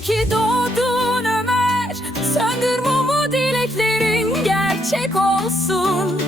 İyi ki doğdun Ömer. Söndür mumu dileklerin gerçek olsun.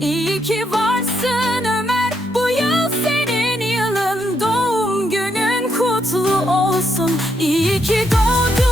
İyi ki varsın Ömer. Bu yıl senin yılın Doğum günün kutlu olsun. İyi ki doğdun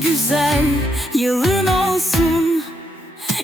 güzel yılın olsun.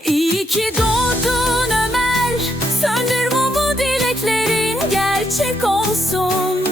İyi ki doğdun Ömer Söndür mumu dileklerin gerçek olsun.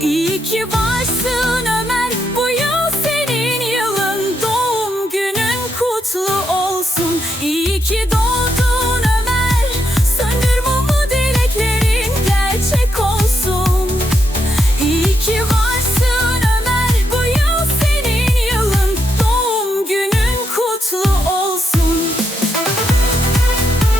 İyi ki varsın Ömer